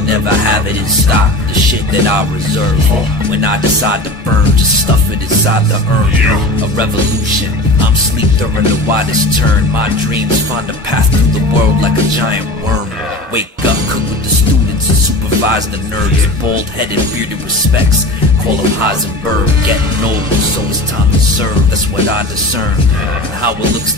in stock, the shit that I reserve. When I decide to burn, just stuff it inside the urn. A revolution, I'm sleep during the widest turn. My dreams find a path through the world like a giant worm. Wake up, cook with the students and supervise the nerds. Bald headed, bearded respects. Call him Heisenberg, getting old, so it's time to serve. That's what I discern. And how it looks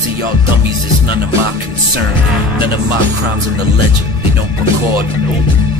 to y'all dummies is none of my concern. None of my crimes in the legend, they don't record.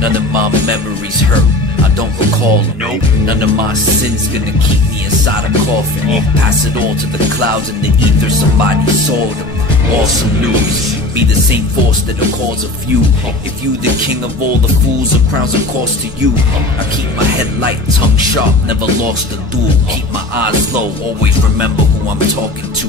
None of my memories hurt. I don't recall them. Nope. None of my sins gonna keep me inside a coffin. Pass it all to the clouds and the ether. Somebody saw them. Awesome news. Be the same force that'll cause a few. If you the king of all the fools, the crowns of course to you. I keep my head light, tongue sharp, never lost a duel. Keep my eyes low, always remember who I'm talking to.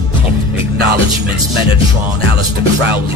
Acknowledgements, Metatron, Aleister Crowley.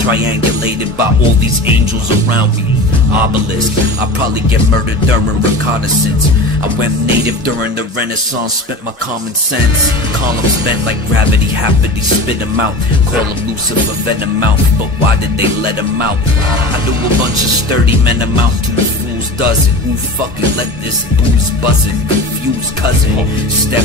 Triangulated by all these angels around me. Obelisk, I probably get murdered during reconnaissance. I went native during the Renaissance, spent my common sense. Columns bent like gravity, happily spit them out. Call them Lucifer venom mouth, but why did they let him out? I knew a bunch of sturdy men amount to a fool's dozen. Who fucking let this booze buzzing? Confused cousin, step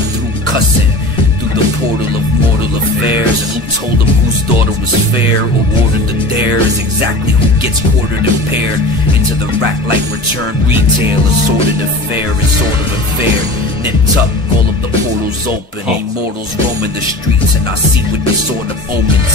through cussing through the portal of mortal affairs and who told them whose daughter was fair or ordered the dare is exactly who gets quartered and paired into the rack like return retail a sorted affair and sort of unfair nipped up all of the portals open immortals roaming the streets and I see with the sort of omens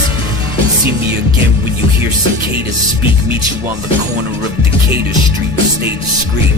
See me again when you hear cicadas speak. Meet you on the corner of Decatur Street. Stay discreet.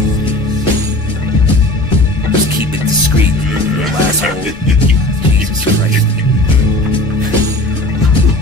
Just keep it discreet. you Asshole. Jesus Christ.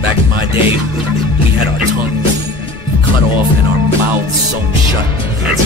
Back in my day, had our tongues cut off and our mouths sewn shut. That's.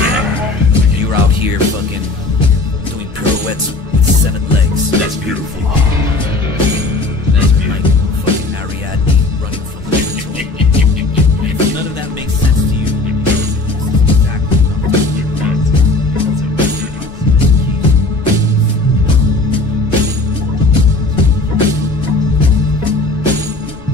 You're out here fucking doing pirouettes with seven legs. That's beautiful.